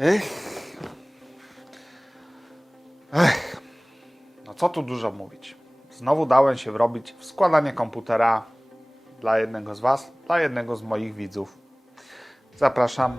Ech. Ech. No co tu dużo mówić. Znowu dałem się wrobić w składanie komputera dla jednego z Was, dla jednego z moich widzów. Zapraszam.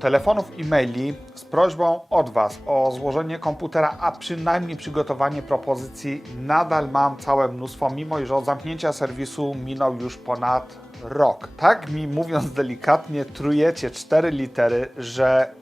Telefonów i maili z prośbą od Was o złożenie komputera, a przynajmniej przygotowanie propozycji nadal mam całe mnóstwo, mimo iż od zamknięcia serwisu minął już ponad rok. Tak mi mówiąc delikatnie, trujecie cztery litery, że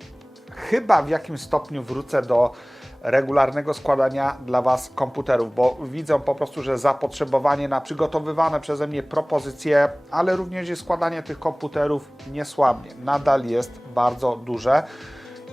chyba w jakimś stopniu wrócę do regularnego składania dla Was komputerów, bo widzę po prostu, że zapotrzebowanie na przygotowywane przeze mnie propozycje, ale również i składanie tych komputerów nie słabnie. Nadal jest bardzo duże.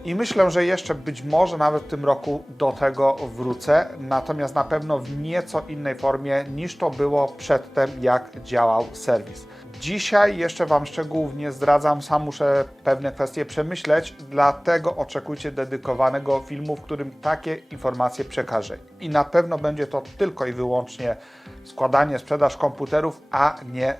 I myślę, że jeszcze być może nawet w tym roku do tego wrócę, natomiast na pewno w nieco innej formie niż to było przedtem, jak działał serwis. Dzisiaj jeszcze Wam szczegółów nie zdradzam, sam muszę pewne kwestie przemyśleć, dlatego oczekujcie dedykowanego filmu, w którym takie informacje przekażę. I na pewno będzie to tylko i wyłącznie składanie, sprzedaż komputerów, a nie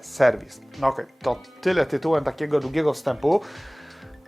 serwis. No okej, to tyle tytułem takiego długiego wstępu.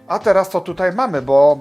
A teraz co tutaj mamy, bo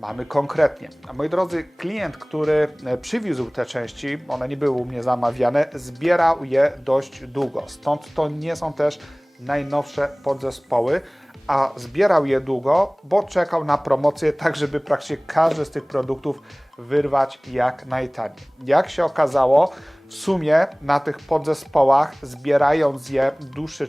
mamy konkretnie. A moi drodzy, klient, który e, przywiózł te części, one nie były u mnie zamawiane, zbierał je dość długo. Stąd to nie są też najnowsze podzespoły, a zbierał je długo, bo czekał na promocję, tak żeby praktycznie każdy z tych produktów wyrwać jak najtaniej. Jak się okazało, w sumie na tych podzespołach, zbierając je dłuższy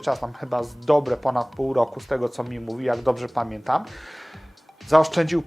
czas, tam chyba z dobre ponad pół roku, z tego co mi mówi, jak dobrze pamiętam, zaoszczędził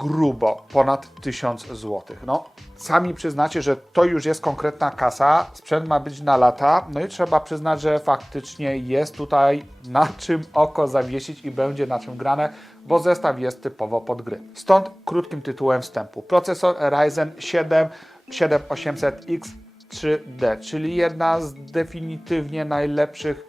grubo ponad 1000 zł. No, sami przyznacie, że to już jest konkretna kasa, sprzęt ma być na lata, no i trzeba przyznać, że faktycznie jest tutaj na czym oko zawiesić i będzie na czym grane, bo zestaw jest typowo pod gry. Stąd krótkim tytułem wstępu. Procesor Ryzen 7 7800X 3D, czyli jedna z definitywnie najlepszych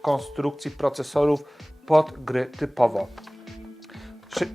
konstrukcji procesorów pod gry typowo.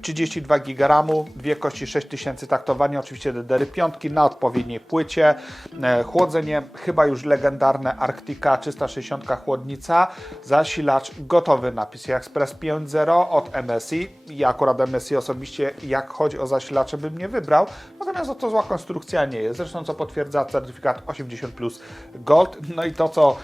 32 GB RAMu, dwie kości 6000 taktowania, oczywiście DDR5 na odpowiedniej płycie, e, chłodzenie chyba już legendarne Arctica 360 chłodnica, zasilacz gotowy na PCI Express 5.0 od MSI. Ja akurat MSI osobiście jak chodzi o zasilacze bym nie wybrał, natomiast no to zła konstrukcja nie jest, zresztą co potwierdza certyfikat 80 plus Gold. No i to co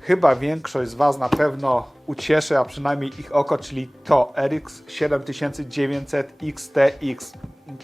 chyba większość z Was na pewno ucieszy, a przynajmniej ich oko, czyli to RX 7900 XTX.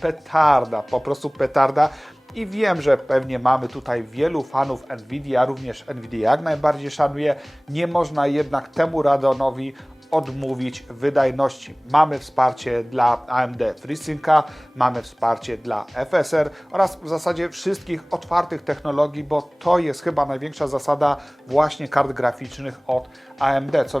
Petarda, po prostu petarda. I wiem, że pewnie mamy tutaj wielu fanów Nvidia, również Nvidia jak najbardziej szanuję. Nie można jednak temu Radeonowi odmówić wydajności. Mamy wsparcie dla AMD FreeSynca, mamy wsparcie dla FSR oraz w zasadzie wszystkich otwartych technologii, bo to jest chyba największa zasada właśnie kart graficznych od AMD. Co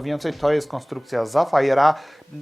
więcej, to jest konstrukcja Zafire'a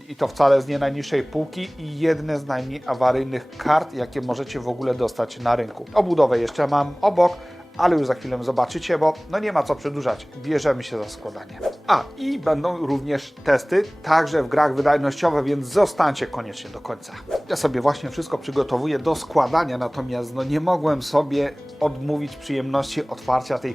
i to wcale z nie najniższej półki i jedne z najmniej awaryjnych kart, jakie możecie w ogóle dostać na rynku. Obudowę jeszcze mam obok, ale już za chwilę zobaczycie, bo no nie ma co przedłużać. Bierzemy się za składanie. A i będą również testy, także w grach wydajnościowych, więc zostańcie koniecznie do końca. Ja sobie właśnie wszystko przygotowuję do składania, natomiast no nie mogłem sobie odmówić przyjemności otwarcia tej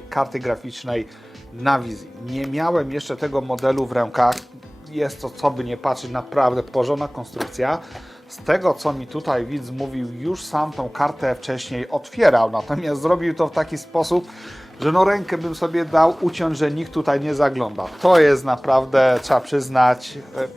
karty graficznej na wizji. Nie miałem jeszcze tego modelu w rękach. Jest to, co by nie patrzeć, naprawdę porządna konstrukcja. Z tego, co mi tutaj widz mówił, już sam tą kartę wcześniej otwierał, natomiast zrobił to w taki sposób, że no rękę bym sobie dał uciąć, że nikt tutaj nie zagląda. To jest naprawdę, trzeba przyznać, e,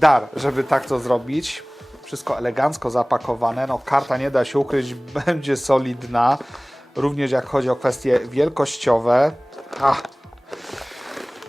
dar, żeby tak to zrobić. Wszystko elegancko zapakowane, no karta nie da się ukryć, będzie solidna. Również jak chodzi o kwestie wielkościowe. Ach,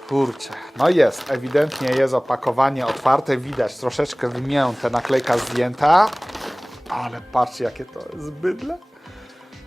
Kurczę, no jest, ewidentnie jest opakowanie otwarte, widać troszeczkę wymięte, naklejka zdjęta, ale patrzcie jakie to jest bydle.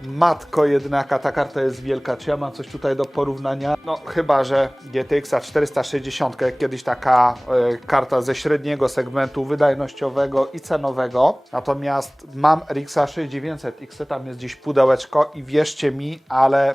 Matko jednaka, ta karta jest wielka, czy ja mam coś tutaj do porównania? No chyba, że GTX 460, kiedyś taka e, karta ze średniego segmentu wydajnościowego i cenowego, natomiast mam RX 6900 XT, tam jest gdzieś pudełeczko i wierzcie mi, ale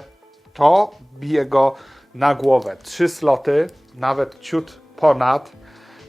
to bije go na głowę. Trzy sloty, nawet ciut ponad.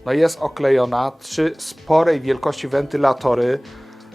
No jest oklejona. Trzy sporej wielkości wentylatory.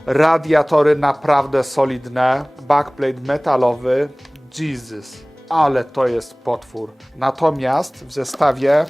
Radiatory naprawdę solidne. Backplate metalowy. Jesus. ale to jest potwór. Natomiast w zestawie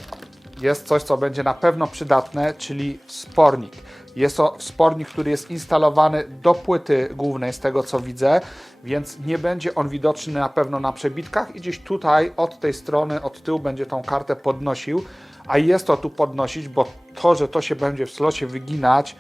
jest coś, co będzie na pewno przydatne, czyli wspornik. Jest to wspornik, który jest instalowany do płyty głównej, z tego co widzę, więc nie będzie on widoczny na pewno na przebitkach i gdzieś tutaj od tej strony, od tyłu będzie tą kartę podnosił, a jest to tu podnosić, bo to, że to się będzie w slocie wyginać,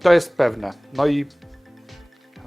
to jest pewne. No i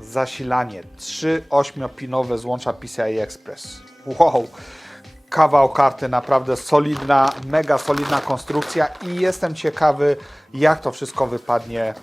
zasilanie. Trzy 8-pinowe złącza PCI Express. Wow! Kawał karty, naprawdę solidna, mega solidna konstrukcja i jestem ciekawy, jak to wszystko wypadnie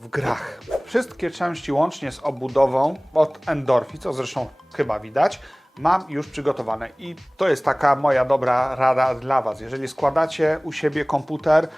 w grach. Wszystkie części łącznie z obudową od Endorfi, co zresztą chyba widać, mam już przygotowane. I to jest taka moja dobra rada dla Was. Jeżeli składacie u siebie komputer,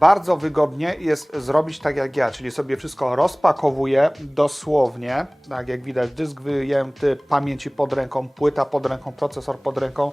bardzo wygodnie jest zrobić tak jak ja, czyli sobie wszystko rozpakowuję dosłownie, tak jak widać, dysk wyjęty, pamięci pod ręką, płyta pod ręką, procesor pod ręką,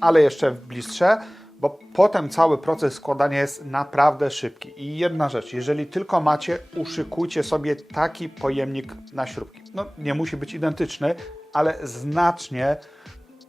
ale jeszcze w bliższe, bo potem cały proces składania jest naprawdę szybki. I jedna rzecz, jeżeli tylko macie, uszykujcie sobie taki pojemnik na śrubki. No, nie musi być identyczny, ale znacznie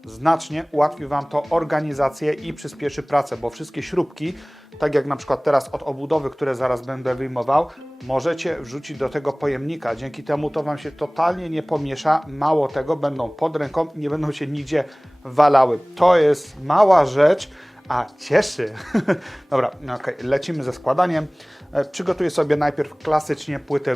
znacznie ułatwi Wam to organizację i przyspieszy pracę, bo wszystkie śrubki, tak jak na przykład teraz od obudowy, które zaraz będę wyjmował, możecie wrzucić do tego pojemnika. Dzięki temu to Wam się totalnie nie pomiesza. Mało tego, będą pod ręką nie będą się nigdzie walały. To jest mała rzecz, a cieszy. Dobra, ok, lecimy ze składaniem. E, Przygotuję sobie najpierw klasycznie płytę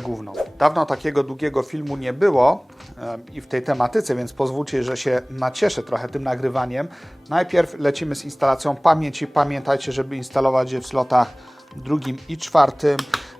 główną. Dawno takiego długiego filmu nie było e, i w tej tematyce, więc pozwólcie, że się nacieszę trochę tym nagrywaniem. Najpierw lecimy z instalacją pamięci. Pamiętajcie, żeby instalować je w slotach drugim i czwartym.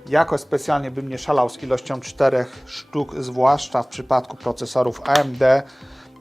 Jakoś specjalnie bym nie szalał z ilością czterech sztuk, zwłaszcza w przypadku procesorów AMD.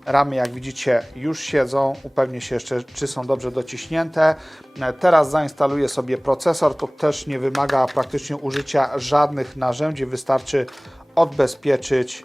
Ramy, jak widzicie, już siedzą. Upewnię się jeszcze, czy są dobrze dociśnięte. E, Teraz zainstaluję sobie procesor. To też nie wymaga praktycznie użycia żadnych narzędzi. Wystarczy odbezpieczyć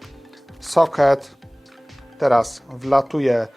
socket. Teraz wlatuje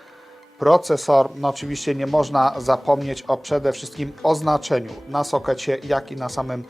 procesor. No oczywiście nie można zapomnieć o przede wszystkim oznaczeniu na sokecie, jak i na samym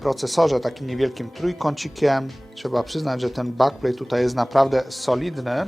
procesorze, takim niewielkim trójkącikiem. Trzeba przyznać, że ten backplate tutaj jest naprawdę solidny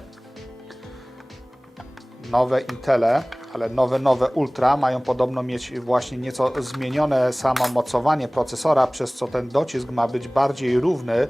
nowe Intele, ale nowe, nowe Ultra mają podobno mieć właśnie nieco zmienione samo mocowanie procesora, przez co ten docisk ma być bardziej równy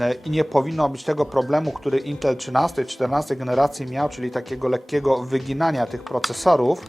e, i nie powinno być tego problemu, który Intel 13, 14 generacji miał, czyli takiego lekkiego wyginania tych procesorów.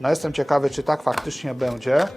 No jestem ciekawy, czy tak faktycznie będzie.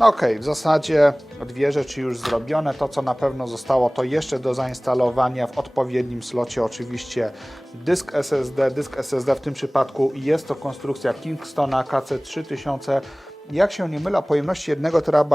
No okay, w zasadzie dwie rzeczy już zrobione. To, co na pewno zostało, to jeszcze do zainstalowania w odpowiednim slocie oczywiście dysk SSD. Dysk SSD w tym przypadku jest to konstrukcja Kingstona KC3000. Jak się nie mylę, pojemności 1 TB,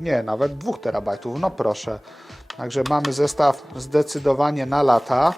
nie, nawet 2 TB, no proszę. Także mamy zestaw zdecydowanie na lata.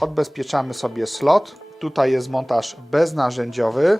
Odbezpieczamy sobie slot. Tutaj jest montaż beznarzędziowy.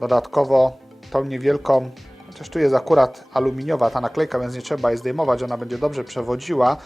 Dodatkowo tą niewielką Chociaż tu jest akurat aluminiowa ta naklejka, więc nie trzeba jej zdejmować, ona będzie dobrze przewodziła.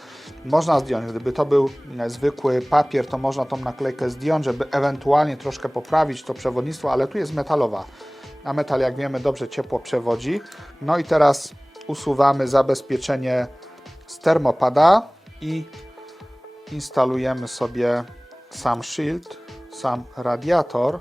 Można zdjąć, gdyby to był zwykły papier, to można tą naklejkę zdjąć, żeby ewentualnie troszkę poprawić to przewodnictwo, ale tu jest metalowa, a metal jak wiemy dobrze ciepło przewodzi. No i teraz usuwamy zabezpieczenie z termopada i instalujemy sobie sam shield, sam radiator.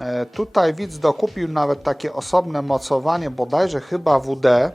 E, tutaj widz dokupił nawet takie osobne mocowanie, bodajże chyba WD, e,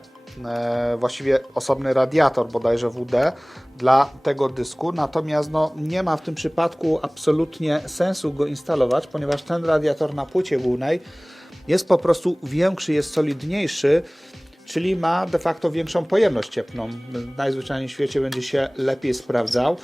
właściwie osobny radiator bodajże WD dla tego dysku, natomiast no, nie ma w tym przypadku absolutnie sensu go instalować, ponieważ ten radiator na płycie głównej jest po prostu większy, jest solidniejszy, czyli ma de facto większą pojemność cieplną. Najzwyczajniej w świecie będzie się lepiej sprawdzał.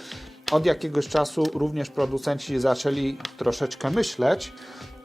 Od jakiegoś czasu również producenci zaczęli troszeczkę myśleć,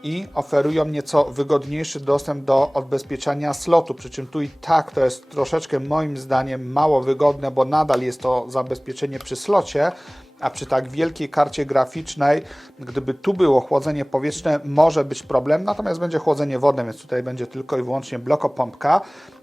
i oferują nieco wygodniejszy dostęp do odbezpieczania slotu. Przy czym tu i tak to jest troszeczkę moim zdaniem mało wygodne, bo nadal jest to zabezpieczenie przy slocie, a przy tak wielkiej karcie graficznej, gdyby tu było chłodzenie powietrzne, może być problem, natomiast będzie chłodzenie wodne, więc tutaj będzie tylko i wyłącznie blokopompka.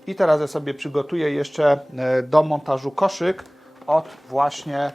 I teraz ja sobie przygotuję jeszcze e, do montażu koszyk od właśnie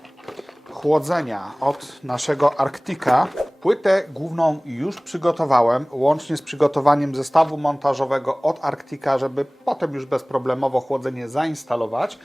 chłodzenia, od naszego Arktika. Płytę główną już przygotowałem, łącznie z przygotowaniem zestawu montażowego od Arktika, żeby potem już bezproblemowo chłodzenie zainstalować,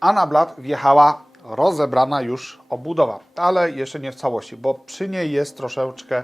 a na blat wjechała rozebrana już obudowa, ale jeszcze nie w całości, bo przy niej jest troszeczkę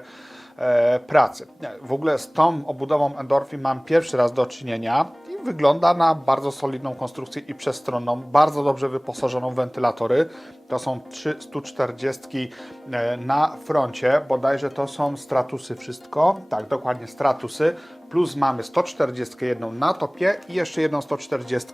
e, pracy. W ogóle z tą obudową Endorphin mam pierwszy raz do czynienia wygląda na bardzo solidną konstrukcję i przestronną, bardzo dobrze wyposażoną w wentylatory. To są trzy 140 e, na froncie, bodajże to są stratusy wszystko, tak dokładnie stratusy, plus mamy 141 na topie i jeszcze jedną 140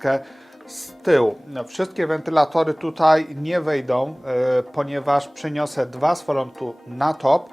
z tyłu. No, Wszystkie wentylatory tutaj nie wejdą, e, ponieważ przeniosę dwa z frontu na top,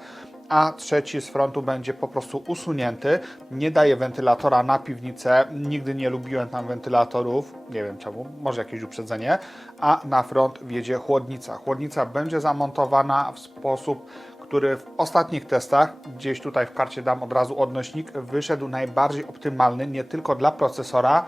a trzeci z frontu będzie po prostu usunięty. Nie daję wentylatora na piwnicę, nigdy nie lubiłem tam wentylatorów, nie wiem czemu, może jakieś uprzedzenie, a na front wjedzie chłodnica. Chłodnica będzie zamontowana w sposób który w ostatnich testach, gdzieś tutaj w karcie dam od razu odnośnik, wyszedł najbardziej optymalny nie tylko dla procesora,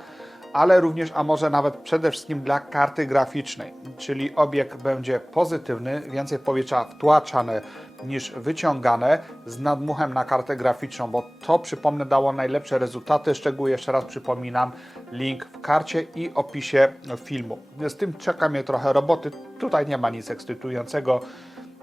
ale również, a może nawet przede wszystkim dla karty graficznej, czyli obieg będzie pozytywny, więcej powietrza wtłaczane niż wyciągane z nadmuchem na kartę graficzną, bo to przypomnę dało najlepsze rezultaty. Szczegóły jeszcze raz przypominam, link w karcie i opisie filmu. Z tym czeka mnie trochę roboty, tutaj nie ma nic ekscytującego,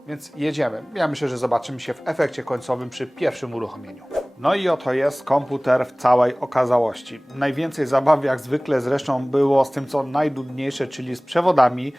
więc jedziemy. Ja myślę, że zobaczymy się w efekcie końcowym przy pierwszym uruchomieniu. No i oto jest komputer w całej okazałości. Najwięcej zabawy jak zwykle zresztą było z tym co najdudniejsze, czyli z przewodami.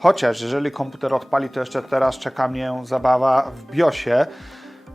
Chociaż jeżeli komputer odpali, to jeszcze teraz czeka mnie zabawa w BIOSie.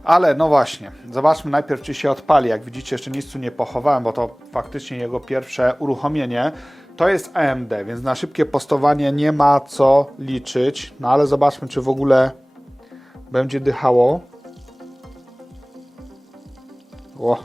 Ale no właśnie, zobaczmy najpierw, czy się odpali. Jak widzicie, jeszcze nic tu nie pochowałem, bo to faktycznie jego pierwsze uruchomienie. To jest AMD, więc na szybkie postowanie nie ma co liczyć. No ale zobaczmy, czy w ogóle będzie dychało. O.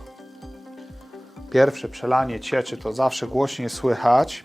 Pierwsze przelanie cieczy to zawsze głośniej słychać.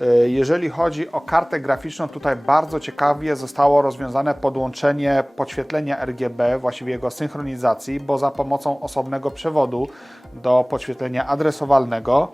Yy, Jeżeli chodzi o kartę graficzną, tutaj bardzo ciekawie zostało rozwiązane podłączenie podświetlenia RGB, właściwie jego synchronizacji, bo za pomocą osobnego przewodu do podświetlenia adresowalnego.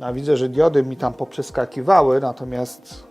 A widzę, że diody mi tam poprzeskakiwały, natomiast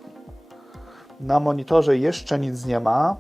na monitorze jeszcze nic nie ma.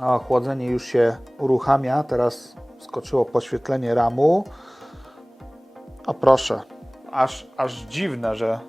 A chłodzenie już się uruchamia. Teraz skoczyło podświetlenie ramu. O proszę, aż, aż dziwne, że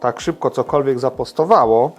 tak szybko cokolwiek zapostowało,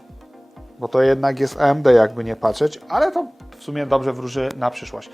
bo to jednak jest AMD, jakby nie patrzeć, ale to w sumie dobrze wróży na przyszłość.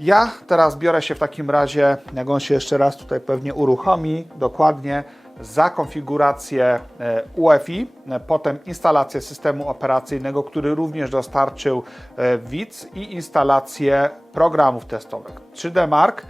Ja teraz biorę się w takim razie, jak on się jeszcze raz tutaj pewnie uruchomi, dokładnie za konfigurację e, UEFI, e, potem instalację systemu operacyjnego, który również dostarczył e, WIC i instalację programów testowych. 3D Mark,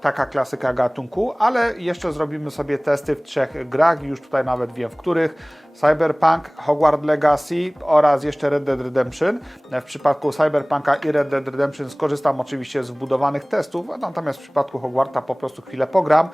taka klasyka gatunku, ale jeszcze zrobimy sobie testy w trzech grach, już tutaj nawet wiem w których. Cyberpunk, Hogwarts Legacy oraz jeszcze Red Dead Redemption. W przypadku Cyberpunka i Red Dead Redemption skorzystam oczywiście z wbudowanych testów, natomiast w przypadku Hogwarta po prostu chwilę pogram.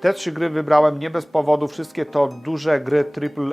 Te trzy gry wybrałem nie bez powodu, wszystkie to duże gry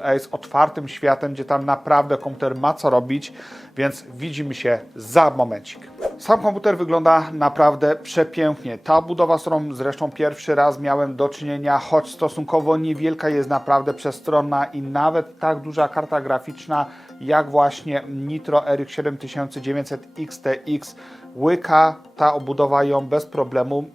AAA z otwartym światem, gdzie tam naprawdę komputer ma co robić, więc widzimy się za momencik. Sam komputer wygląda naprawdę przepięknie. Ta budowa, z którą zresztą pierwszy raz miałem do czynienia, choć stosunkowo niewielka, jest naprawdę przestronna i nawet tak duża karta graficzna jak właśnie Nitro RX 7900 XTX łyka ta obudowa ją bez problemu.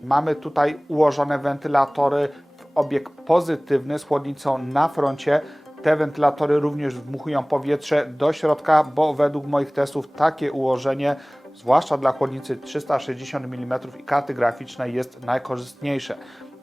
Mamy tutaj ułożone wentylatory w obieg pozytywny z chłodnicą na froncie. Te wentylatory również wdmuchują powietrze do środka, bo według moich testów takie ułożenie, zwłaszcza dla chłodnicy 360 mm i karty graficznej jest najkorzystniejsze.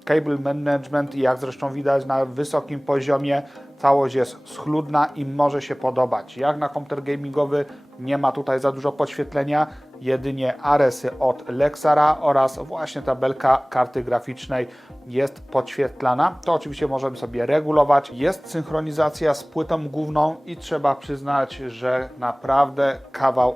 Cable management, jak zresztą widać na wysokim poziomie, całość jest schludna i może się podobać. Jak na komputer gamingowy nie ma tutaj za dużo podświetlenia, jedynie aresy od Lexara oraz właśnie tabelka karty graficznej jest podświetlana. To oczywiście możemy sobie regulować. Jest synchronizacja z płytą główną i trzeba przyznać, że naprawdę kawał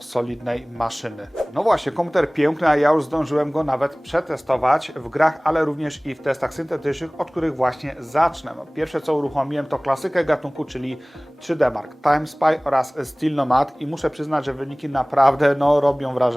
solidnej maszyny. No właśnie, komputer piękny, a ja już zdążyłem go nawet przetestować w grach, ale również i w testach syntetycznych, od których właśnie zacznę. Pierwsze co uruchomiłem to klasykę gatunku, czyli 3D Mark, Time Spy oraz Steel Nomad i muszę przyznać, że wyniki naprawdę no, robią wrażenie.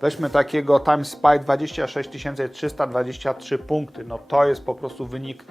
Weźmy takiego Time Spy 26 323 punkty. No to jest po prostu wynik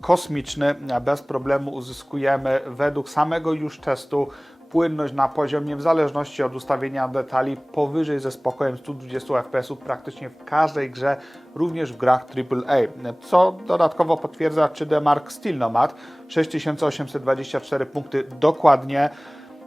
kosmiczny. Bez problemu uzyskujemy według samego już testu płynność na poziomie, w zależności od ustawienia detali, powyżej ze spokojem 120 fps praktycznie w każdej grze, również w grach AAA. Co dodatkowo potwierdza 3D Mark Steel Nomad, 6824 punkty dokładnie.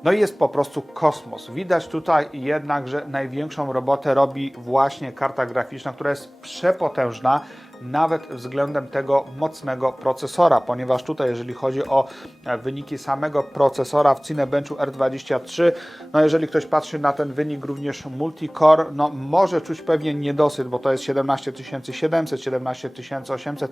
No i jest po prostu kosmos. Widać tutaj jednak, że największą robotę robi właśnie karta graficzna, która jest przepotężna, nawet względem tego mocnego procesora, ponieważ tutaj, jeżeli chodzi o e, wyniki samego procesora w Cinebenchu R23, no jeżeli ktoś patrzy na ten wynik również multicore, no może czuć pewnie niedosyt, bo to jest 17700, 17800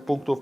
punktów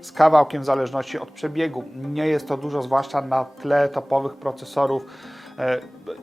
z kawałkiem w zależności od przebiegu. Nie jest to dużo, zwłaszcza na tle topowych procesorów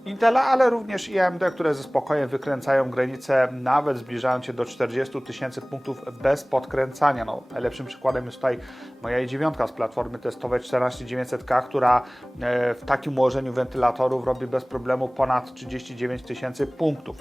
Intela, ale również i AMD, które ze spokojem wykręcają granice, nawet zbliżając się do 40 tysięcy punktów bez podkręcania. No, najlepszym przykładem jest tutaj moja i9 z platformy testowej 14900K, która e, w takim ułożeniu wentylatorów robi bez problemu ponad 39 tysięcy punktów.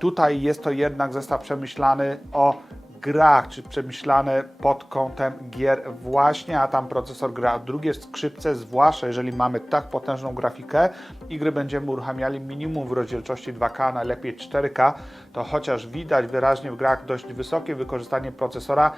Tutaj jest to jednak zestaw przemyślany o grach, czy przemyślane pod kątem gier właśnie, a tam procesor gra drugie skrzypce, zwłaszcza jeżeli mamy tak potężną grafikę i gry będziemy uruchamiali minimum w rozdzielczości 2K, najlepiej 4K, to chociaż widać wyraźnie w grach dość wysokie wykorzystanie procesora,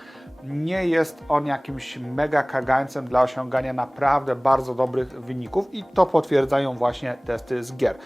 nie jest on jakimś mega kagańcem dla osiągania naprawdę bardzo dobrych wyników i to potwierdzają właśnie testy z gier.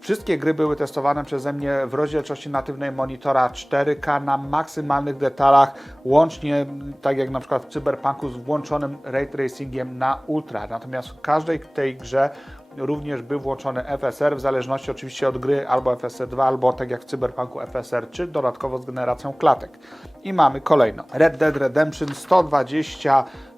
Wszystkie gry były testowane przeze mnie w rozdzielczości natywnej monitora 4K na maksymalnych detalach, łącznie tak jak na przykład w Cyberpunku z włączonym ray tracingiem na ultra. Natomiast w każdej tej grze również był włączony FSR, w zależności oczywiście od gry albo FSR 2, albo tak jak w Cyberpunku FSR 3, dodatkowo z generacją klatek. I mamy kolejno. Red Dead Redemption 120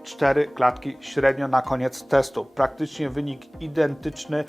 4 klatki średnio na koniec testu. Praktycznie wynik identyczny e,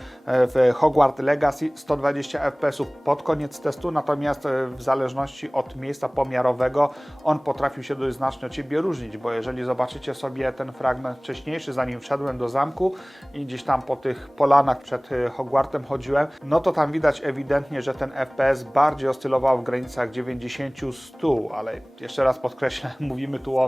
w Hogwarts Legacy 120 fps pod koniec testu, natomiast e, w zależności od miejsca pomiarowego on potrafił się dość znacznie od siebie różnić, bo jeżeli zobaczycie sobie ten fragment wcześniejszy, zanim wszedłem do zamku i gdzieś tam po tych polanach przed e, Hogwartem chodziłem, no to tam widać ewidentnie, że ten FPS bardziej oscylował w granicach 90-100, ale jeszcze raz podkreślę, mówimy tu o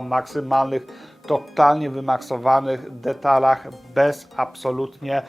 maksymalnych totalnie wymaksowanych detalach, bez absolutnie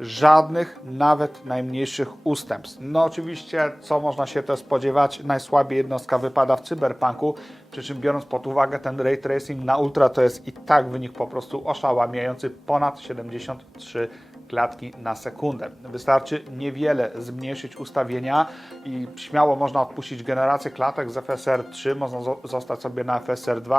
żadnych, nawet najmniejszych ustępstw. No oczywiście, co można się też spodziewać, najsłabiej jednostka wypada w cyberpunku, przy czym biorąc pod uwagę ten ray tracing na ultra, to jest i tak wynik po prostu oszałamiający, ponad 73 klatki na sekundę. Wystarczy niewiele zmniejszyć ustawienia i śmiało można odpuścić generację klatek z FSR 3, można zostać sobie na FSR 2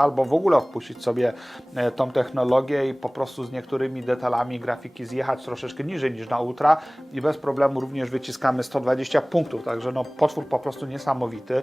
albo w ogóle odpuścić sobie e, tą technologię i po prostu z niektórymi detalami grafiki zjechać troszeczkę niżej niż na Ultra i bez problemu również wyciskamy 120 punktów, także no potwór po prostu niesamowity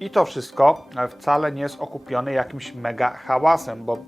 i to wszystko wcale nie jest okupione jakimś mega hałasem, bo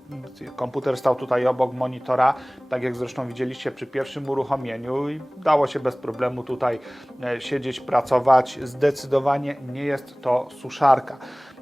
komputer stał tutaj obok monitora, tak jak zresztą widzieliście przy pierwszym uruchomieniu i dało się bez problemu tutaj e, siedzieć, pracować. Zdecydowanie nie jest to suszarka.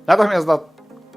Natomiast na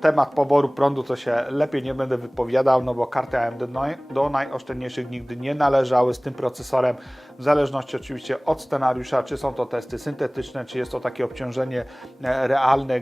temat poboru prądu to się lepiej nie będę wypowiadał, no bo karty AMD no, do najoszczędniejszych nigdy nie należały z tym procesorem, w zależności oczywiście od scenariusza, czy są to testy syntetyczne, czy jest to takie obciążenie e, realne e,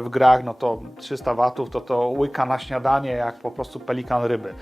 w grach, no to 300 watów to to łyka na śniadanie jak po prostu pelikan ryby.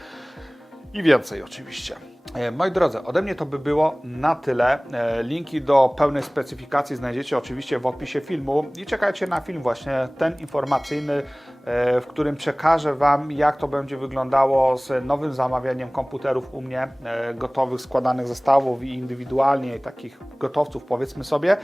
I więcej oczywiście. E, moi drodzy, ode mnie to by było na tyle. E, linki do pełnej specyfikacji znajdziecie oczywiście w opisie filmu i czekajcie na film właśnie ten informacyjny, e, w którym przekażę Wam jak to będzie wyglądało z nowym zamawianiem komputerów u mnie, gotowych, składanych zestawów i indywidualnie, takich gotowców powiedzmy sobie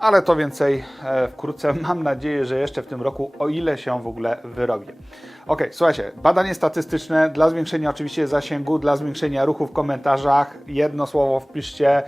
ale to więcej e, wkrótce. Mam nadzieję, że jeszcze w tym roku, o ile się w ogóle wyrobię. Ok, słuchajcie, badanie statystyczne dla zwiększenia oczywiście zasięgu, dla zwiększenia ruchu w komentarzach. Jedno słowo wpiszcie,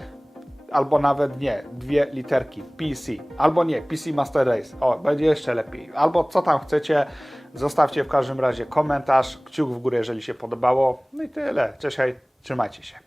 albo nawet nie, dwie literki, PC, albo nie, PC Master Race, o, będzie jeszcze lepiej, albo co tam chcecie, zostawcie w każdym razie komentarz, kciuk w górę, jeżeli się podobało, no i tyle, cześć, hej, trzymajcie się.